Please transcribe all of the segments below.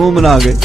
ਉਹ ਮਨਾ ਗਏ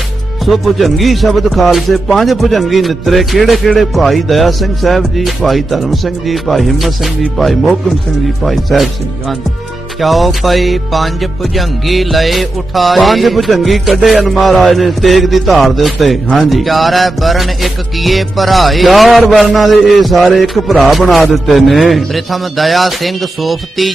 ਸੋ ਭੁਜੰਗੀ ਸ਼ਬਦ ਖਾਲਸੇ ਪੰਜ ਭੁਜੰਗੀ ਨਿਤਰੇ ਕਿਹੜੇ ਕਿਹੜੇ ਭਾਈ ਦਇਆ ਸਿੰਘ ਸਾਹਿਬ ਜੀ ਭਾਈ ਧਰਮ ਸਿੰਘ ਜੀ ਭਾਈ ਹਿੰਮਤ ਸਿੰਘ ਜੀ ਭਾਈ ਮੋਹਕਮ ਸਿੰਘ ਜੀ ਭਾਈ ਸਾਹਿਬ ਸਿੰਘ ਜੀ। ਹਾਂਜੀ। ਚੌਪਈ ਪੰਜ ਭੁਜੰਗੀ ਲਏ ਉਠਾਏ। ਪੰਜ ਭੁਜੰਗੀ ਕੱਢੇ ਅਨ ਮਹਾਰਾਜ ਨੇ ਤੇਗ ਦੀ ਧਾਰ ਦੇ ਉੱਤੇ। ਹਾਂਜੀ। ਚਾਰੈ ਬਰਨ ਇੱਕ ਕੀਏ ਭਰਾਏ। ਚਾਰ ਵਰਨਾਂ ਦੇ ਇਹ ਸਾਰੇ ਇੱਕ ਭਰਾ ਬਣਾ ਦਿੱਤੇ ਨੇ। ਪ੍ਰਥਮ ਦਇਆ ਸਿੰਘ ਸੋਫਤੀ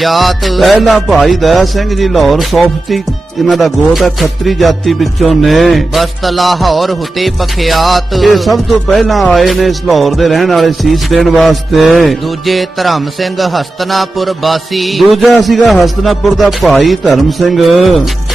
ਜਾਤ। ਪਹਿਲਾ ਭਾਈ ਦਇਆ ਸਿੰਘ ਜੀ ਲਾਹੌਰ ਸੋਫਤੀ। ਇਹਨਾਂ ਦਾ ਗੋਤ ਹੈ ਖੱਤਰੀ ਜਾਤੀ ਵਿੱਚੋਂ ਨੇ। ਬਸਤ ਲਾਹੌਰ ਹੁਤੇ ਬਖਿਆਤ। ਇਹ ਸਭ ਤੋਂ ਪਹਿਲਾਂ ਆਏ ਨੇ ਇਸ ਲਾਹੌਰ ਦੇ ਰਹਿਣ ਵਾਲੇ ਸੀਸ ਦੇਣ ਵਾਸਤੇ। ਦੂਜੇ ਧਰਮ ਸਿੰਘ ਹਸਤਨਾਪੁਰ ਬਾਸੀ ਦੂਜਾ ਸੀਗਾ ਹਸਤਨਾਪੁਰ ਦਾ ਭਾਈ ਧਰਮ ਸਿੰਘ।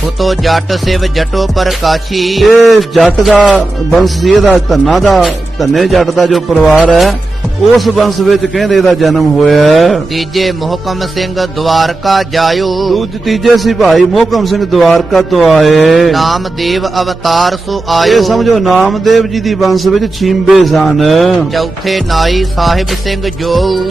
ਹੁਤੋ ਜੱਟ ਸਿਵ ਜਟੋ ਪ੍ਰਕਾਸ਼ੀ। ਇਹ ਜੱਟ ਦਾ ਵੰਸ਼ ਸੀ ਇਹਦਾ ਧੰਨਾ ਦਾ ਧੰਨੇ ਜੱਟ ਦਾ ਜੋ ਪਰਿਵਾਰ ਹੈ ਉਸ ਵੰਸ਼ ਵਿੱਚ ਕਹਿੰਦੇ ਇਹਦਾ ਜਨਮ ਹੋਇਆ। ਤੀਜੇ ਮੁਹਕਮ ਸਿੰਘ ਦਵਾਰਕਾ ਜਾਇਓ। ਦੂਜ ਤੀਜੇ ਸੀ ਭਾਈ ਮੋਹਕਮ ਸਿੰਘ ਦਵਾਰਕਾ ਤੋਂ ਆਏ। ਨਾਮਦੇਵ ਅਵਤਾਰ ਸੋ ਇਹ ਆਇਓ ਸਮਝੋ ਨਾਮਦੇਵ ਜੀ ਦੀ ਵੰਸ਼ ਵਿੱਚ ਛੀਂਬੇ ਸਨ। ਚੌਥੇ ਨਾਈ ਸਾਹਿਬ ਸਿੰਘ ਜੋ।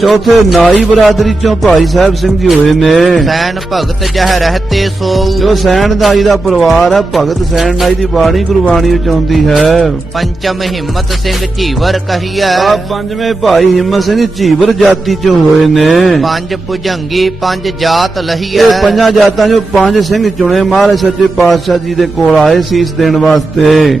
ਚੌਥੇ ਨਾਈ ਬਰਾਦਰੀ ਚੋਂ ਭਾਈ ਸਾਹਿਬ ਸਿੰਘ ਜੀ ਹੋਏ ਨੇ। ਸੈਨ ਭਗਤ ਜਹ ਰਹਤੇ ਸੋ। ਜੋ ਸੈਣ ਨਾਈ ਦਾ ਪਰਿਵਾਰ ਹੈ ਭਗਤ ਸੈਣ ਨਾਈ ਦੀ ਬਾਣੀ ਗੁਰਬਾਣੀ ਵਿੱਚ ਆਉਂਦੀ ਹੈ। ਪੰਚਮ ਹਿੰਮਤ ਸਿੰਘ ਝੀਵਰ ਕਹੀਐ। ਆ ਪੰਜਵੇਂ ਭਾਈ ਹਿੰਮਤ ਸਿੰਘ ਜੀ ਝੀਵਰ ਜਾਤੀ ਚੋਂ ਹੋਏ ਨੇ। ਪੰਜ ਭੁਜੰਗੀ ਪੰਜ ਜਾਤ ਲਹੀਐ। ਇਹ ਪੰਜਾਂ ਜਾਤਾਂ ਚੋਂ ਪੰਜ ਸਿੰਘ ਚੁਣੇ ਮਹਾਰਾਜ ਸੱਚੇ ਪਾਤਸ਼ਾਹ ਜੀ ਦੇ ਕੋਲ ਆਏ ਸੀਸ ਦੇਣ ਵਾਸਤੇ।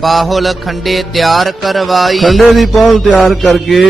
ਬਾਹੁਲ ਖੰਡੇ ਤਿਆਰ ਕਰਵਾਈ। ਖੰਡੇ ਦੀ ਪੌਲ ਤਿਆਰ ਕਰਕੇ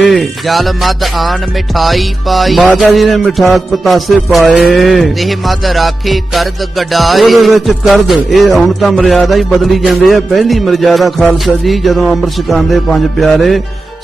ਜਲ ਮਦ ਆਣ ਮਿਠਾਈ ਪਾਈ। ਮਾਤਾ ਜੀ ਨੇ ਮਿਠਾਸ ਪਤਾਸੇ ਪਾਏ। ਦੇਹ ਮਦ ਰਾਖੀ ਕਰਦ ਉਹਦੇ ਗਡਾਈ ਵਿੱਚ ਕਰਦ ਇਹ ਹੁਣ ਤਾਂ ਮਰਿਆਦਾ ਹੀ ਬਦਲੀ ਜਾਂਦੇ ਆ। ਪਹਿਲੀ ਮਰਿਆਦਾ ਖਾਲਸਾ ਜੀ ਜਦੋਂ ਅੰਮ੍ਰਿਤ ਛਕਾਉਂਦੇ ਪੰਜ ਪਿਆਰੇ।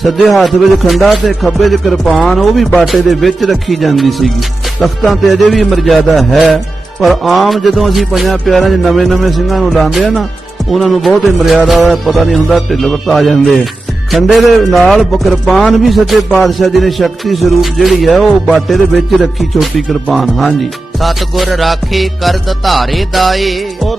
ਸੱਜੇ ਹੱਥ ਵਿੱਚ ਖੰਡਾ ਤੇ ਖੱਬੇ 'ਚ ਕਿਰਪਾਨ, ਉਹ ਵੀ ਬਾਟੇ ਦੇ ਵਿੱਚ ਰੱਖੀ ਜਾਂਦੀ ਸੀਗੀ। ਤਖਤਾਂ ਤੇ ਅਜੇ ਵੀ ਮਰਿਆਦਾ ਹੈ, ਪਰ ਆਮ ਜਦੋਂ ਅਸੀਂ ਪੰਜਾਂ ਪਿਆਰਿਆਂ 'ਚ ਨਵੇਂ-ਨਵੇਂ ਸਿੰਘਾਂ ਨੂੰ ਲਾਉਂਦੇ ਆ ਨਾ, ਉਹਨਾਂ ਨੂੰ ਬਹੁਤੇ ਮਰਿਆਦਾ ਦਾ ਪਤਾ ਨਹੀਂ ਹੁੰਦਾ, ਢਿੱਲ ਵਰਤਾ ਜਾਂਦੇ। ਖੰਡੇ ਦੇ ਨਾਲ ਕਿਰਪਾਨ ਵੀ ਸੱਚੇ ਪਾਤਸ਼ਾਹ ਜੀ ਨੇ ਸ਼ਕਤੀ ਸਰੂਪ ਜਿਹੜੀ ਹੈ, ਉਹ ਬਾਟੇ ਦੇ ਵਿੱਚ ਰੱਖੀ ਛੋਟੀ ਕਿਰਪਾਨ। ਹਾਂਜੀ। ਸਤਗੁਰ ਰਾਖੀ ਕਰਦ ਧਾਰੇ ਦਾਏ। ਔਰ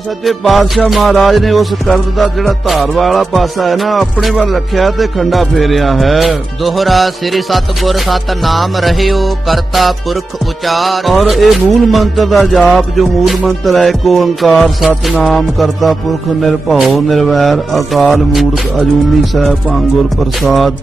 ਸੱਚੇ ਪਾਤਸ਼ਾਹ ਮਹਾਰਾਜ ਨੇ ਉਸ ਕਰਦ ਦਾ ਜਿਹੜਾ ਧਾਰ ਵਾਲਾ ਪਾਸਾ ਹੈ ਨਾ ਆਪਣੇ ਵੱਲ ਰੱਖਿਆ ਤੇ ਖੰਡਾ ਫੇਰਿਆ ਹੈ। ਦੋਹਰਾ ਸ੍ਰੀ ਸਤਗੁਰ ਸਤ ਨਾਮ ਰਹਿਓ ਕਰਤਾ ਪੁਰਖ ਉਚਾਰ। ਔਰ ਇਹ ਮੂਲ ਮੰਤਰ ਦਾ ਜਾਪ ਜੋ ਮੂਲ ਮੰਤਰ ਹੈ ਏਕ ਓੰਕਾਰ ਸਤਨਾਮ ਕਰਤਾ ਪੁਰਖ ਨਿਰਭਉ ਨਿਰਵੈਰ ਅਕਾਲ ਮੂਰਤ ਅਜੂਨੀ ਸਹਿ ਭੰਗੁਰ ਪ੍ਰਸਾਦ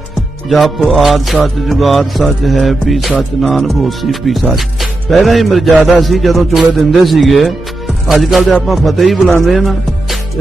ਜਪ ਆਦ ਸੱਚ ਜੁਗਾਦ ਸੱਚ ਹੈ ਵੀ ਸੱਚ ਨਾਨਕ ਹੋਸੀ ਵੀ ਸੱਚ। ਪਹਿਲਾਂ ਹੀ ਮਰਜ਼ਾਦਾ ਸੀ, ਜਦੋਂ ਚੋਲੇ ਦਿੰਦੇ ਸੀਗੇ। ਅੱਜ ਕੱਲ ਤੇ ਆਪਾਂ ਫਤਿਹ ਹੀ ਬੁਲਾਉਂਦੇ ਆ ਨਾ।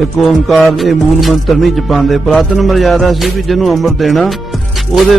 ਏਕ ਓੰਕਾਰ ਇਹ ਮੂਲ ਮੰਤਰ ਨਹੀਂ ਜਪਾਉਂਦੇ। ਪ੍ਰਾਤਨ ਮਰਜ਼ਾਦਾ ਸੀ ਵੀ ਜਿਹਨੂੰ ਅੰਮ੍ਰਿਤ ਦੇਣਾ, ਉਹਦੇ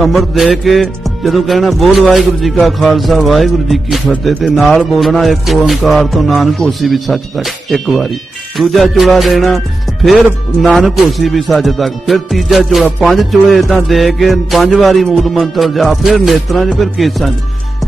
ਅੰਮ੍ਰਿਤ ਦੇ ਕੇ ਜਦੋਂ ਕਹਿਣਾ, ਬੋਲ ਵਾਹਿਗੁਰੂ ਜੀ ਕਾ ਖਾਲਸਾ, ਵਾਹਿਗੁਰੂ ਜੀ ਕੀ ਫਤਿਹ, ਤੇ ਨਾਲ ਬੋਲਣਾ ਇੱਕ ਓੰਕਾਰ ਤੋਂ ਨਾਨਕ ਹੋਸੀ ਵੀ ਸੱਚ ਤੱਕ ਇੱਕ ਵਾਰੀ। ਦੂਜਾ ਚੋਲਾ ਦੇਣਾ, ਫਿਰ ਨਾਨਕ ਹੋਸੀ ਵੀ ਸੱਚ ਤੱਕ। ਫਿਰ ਤੀਜਾ ਚੋਲਾ ਪੰਜ ਚੋਲੇ ਇਦਾਂ ਦੇ ਕੇ, ਪੰਜ ਵਾਰੀ ਮੂਲ ਮੰਤਰ ਜਾ, ਫਿਰ ਨੇਤਰਾਂ 'ਚ, ਫਿਰ ਕੇਸਾਂ 'ਚ।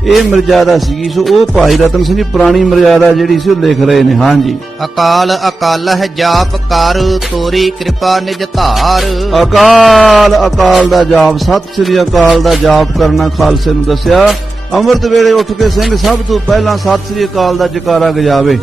ਇਹ ਮਰਜ਼ਾਦਾ ਸੀਗੀ ਸੋ ਉਹ ਭਾਈ ਰਤਨ ਸਿੰਘ ਜੀ ਪੁਰਾਣੀ ਮਰਜ਼ਾਦਾ ਜਿਹੜੀ ਸੀ ਉਹ ਲਿਖ ਰਹੇ ਨੇ ਹਾਂਜੀ। ਅਕਾਲ ਅਕਾਲਹ ਜਾਪ ਕਰ ਤੋਰੀ ਕਿਰਪਾ ਨਿਜ ਧਾਰ। ਅਕਾਲ ਅਕਾਲ ਦਾ ਜਾਪ ਸਤਿ ਸ੍ਰੀ ਅਕਾਲ ਦਾ ਜਾਪ ਕਰਨਾ ਖਾਲਸੇ ਨੂੰ ਦੱਸਿਆ। ਅੰਮ੍ਰਿਤ ਵੇਲੇ ਉੱਠ ਕੇ ਸਿੰਘ ਸਭ ਤੋਂ ਪਹਿਲਾਂ ਸਤਿ ਸ੍ਰੀ ਅਕਾਲ ਦਾ ਜਕਾਰਾ ਗਜਾਵੇ।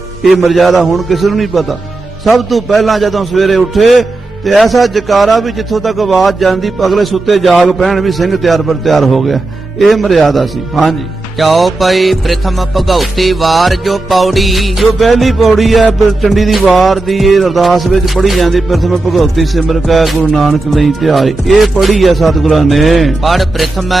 ਇਹ ਮਰਜ਼ਾਦਾ ਹੁਣ ਕਿਸੇ ਨੂੰ ਨਹੀਂ ਪਤਾ। ਸਭ ਤੋਂ ਪਹਿਲਾਂ ਜਦੋਂ ਸਵੇਰੇ ਉੱਠੇ ਤੇ ਐਸਾ ਜਕਾਰਾ ਵੀ ਜਿੱਥੋਂ ਤੱਕ ਆਵਾਜ਼ ਜਾਂਦੀ ਅਗਲੇ ਸੁੱਤੇ ਜਾਗ ਪੈਣ ਵੀ ਸਿੰਘ ਤਿਆਰ ਪਰ ਤਿਆਰ ਹੋ ਗਿਆ। ਇਹ ਮਰਿਆਦਾ ਸੀ। ਹਾਂਜੀ। ਚੌਪਈ ਪ੍ਰਥਮ ਭਗਉਤੀ ਵਾਰ ਜੋ ਪੌੜੀ। ਜੋ ਪਹਿਲੀ ਪੌੜੀ ਹੈ ਚੰਡੀ ਦੀ ਵਾਰ ਦੀ ਇਹ ਅਰਦਾਸ ਵਿੱਚ ਪੜ੍ਹੀ ਜਾਂਦੀ ਪ੍ਰਥਮ ਭਗਵਤੀ ਸਿਮਰ ਕੈ ਗੁਰੂ ਨਾਨਕ ਲਈ ਧਿਆਏ। ਇਹ ਪੜ੍ਹੀ ਹੈ ਸਤਿਗੁਰਾਂ ਨੇ। ਪੜ ਪ੍ਰਥਮੈ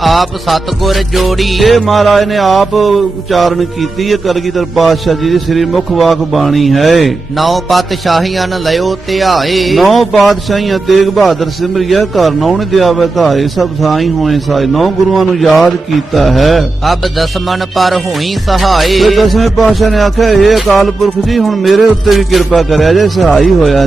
ਆਪ ਸਤਗੁਰ ਜੋੜੀ। ਇਹ ਮਹਾਰਾਜ ਨੇ ਆਪ ਉਚਾਰਨ ਕੀਤੀ ਹੈ ਕਲਗੀਧਰ ਪਾਤਸ਼ਾਹ ਜੀ ਦੀ ਸ੍ਰੀ ਮੁਖ ਵਾਕ ਬਾਣੀ ਹੈ। ਨੌ ਪਤ ਸ਼ਾਹੀਆਂ ਲਇਓ ਧਿਆਏ। ਨੌ ਬਾਦਸ਼ਾਹੀਆਂ ਤੇਗ ਬਹਾਦਰ ਸਿਮਰਿਆ ਘਰ ਨੌ ਨੇ ਦਿਆਵੇ ਧਾਏ ਸਭ ਥਾਈ ਹੋਏ ਸਾਏ। ਨੌ ਗੁਰੂਆਂ ਨੂੰ ਯਾਦ ਕੀਤਾ ਹੈ। ਅਬ ਦਸਮਨ ਪਰ ਹੋਈ ਤੇ ਸਹਾਏ ਦਸਵੇਂ ਪਾਤਸ਼ਾਹ ਨੇ ਆਖਿਆ ਇਹ ਅਕਾਲ ਪੁਰਖ ਜੀ ਹੁਣ ਮੇਰੇ ਉੱਤੇ ਵੀ ਕਿਰਪਾ ਕਰਿਆ ਜੇ ਸਹਾਈ ਹੋਇਆ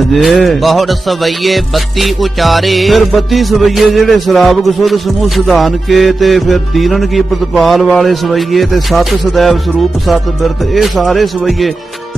ਜੇ। ਬਹੁੜ ਸਵਈਏ ਬੱਤੀ ਉਚਾਰੇ। ਫਿਰ 32 ਸਵਈਏ ਜਿਹੜੇ ਸ਼ਰਾਬ ਗੁਸੁੱਧ ਸਮੂਹ ਸਿਧਾਨ ਕੇ ਤੇ ਫਿਰ ਦੀਨਨ ਕੀ ਪ੍ਰਤਪਾਲ ਵਾਲੇ ਸਵਈਏ ਤੇ ਸਤ ਸदैव ਸਰੂਪ ਸਤ ਬਿਰਤ ਇਹ ਸਾਰੇ ਸਵਈਏ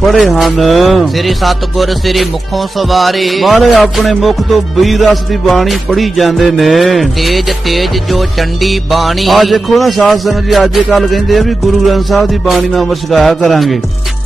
ਪੜੇ ਹਨ। ਸ੍ਰੀ ਸਤਗੁਰ ਸ੍ਰੀ ਮੁਖੋਂ ਸਵਾਰੇ। ਮਹਾਰਾਜ ਆਪਣੇ ਮੁਖ ਤੋਂ ਬੀਰ ਰਸ ਦੀ ਬਾਣੀ ਪੜੀ ਜਾਂਦੇ ਨੇ। ਤੇਜ ਤੇਜ ਜੋ ਚੰਡੀ ਬਾਣੀ। ਆ ਦੇਖੋ ਨਾ ਸਾਧ ਸੰਗਤ ਜੀ ਅੱਜ ਕੱਲ ਕਹਿੰਦੇ ਆ ਵੀ ਗੁਰੂ ਗ੍ਰੰਥ ਸਾਹਿਬ ਦੀ ਬਾਣੀ ਨਾਲ ਅਮਰ ਛਕਾਇਆ ਕਰਾਂਗੇ।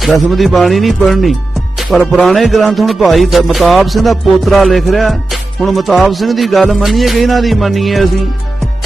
ਦਸਮ ਦੀ ਬਾਣੀ ਨਹੀਂ ਪੜ੍ਹਨੀ। ਪਰ ਪੁਰਾਣੇ ਗ੍ਰੰਥ ਹੁਣ ਭਾਈ ਮਤਾਬ ਸਿੰਘ ਦਾ ਪੋਤਰਾ ਲਿਖ ਰਿਹਾ। ਹੁਣ ਮਤਾਬ ਸਿੰਘ ਦੀ ਗੱਲ ਮੰਨੀਏ ਕਿ ਇਹਨਾਂ ਦੀ ਮੰਨੀਏ ਅਸੀਂ?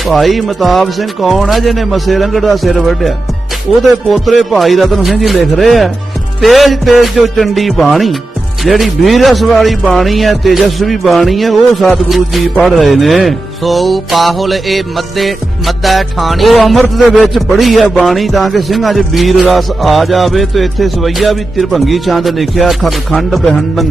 ਭਾਈ ਮਤਾਬ ਸਿੰਘ ਕੌਣ ਹੈ ਜਿਹਨੇ ਮਸੇ ਰੰਗੜ ਦਾ ਸਿਰ ਵੱਢਿਆ? ਉਹਦੇ ਪੋਤਰੇ ਭਾਈ ਰਤਨ ਸਿੰਘ ਜੀ ਲਿਖ ਰਹੇ ਆ। ਤੇਜ ਤੇਜ ਜੋ ਚੰਡੀ ਬਾਣੀ ਜਿਹੜੀ ਵੀਰਸ ਵਾਲੀ ਬਾਣੀ ਹੈ ਤੇਜਸਵੀ ਬਾਣੀ ਹੈ ਉਹ ਸਤਿਗੁਰੂ ਜੀ ਪੜ ਰਹੇ ਨੇ। ਸੋ ਪਾਹੁਲ ਇਹ ਮੱਦੇ ਮੱਦਾ ਠਾਣੀ। ਉਹ ਅੰਮ੍ਰਿਤ ਦੇ ਵਿੱਚ ਪੜੀ ਹੈ ਬਾਣੀ ਤਾਂ ਕਿ ਸਿੰਘਾਂ 'ਚ ਵੀਰ ਰਸ ਆ ਜਾਵੇ ਤੇ ਇੱਥੇ ਸਵਈਆ ਵੀ ਤਿਰਭੰਗੀ ਚੰਦ ਲਿਖਿਆ ਖੰਡ ਬਹਿੰਡੰ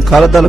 ਖਰਦਲ